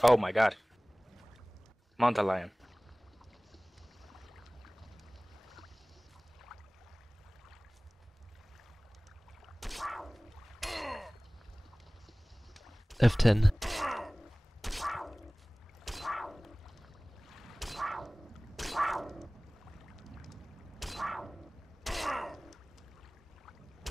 Oh my god. Mount a lion. F10.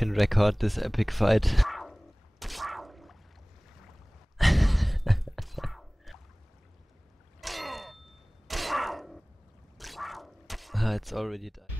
Can record this epic fight. ah, it's already done.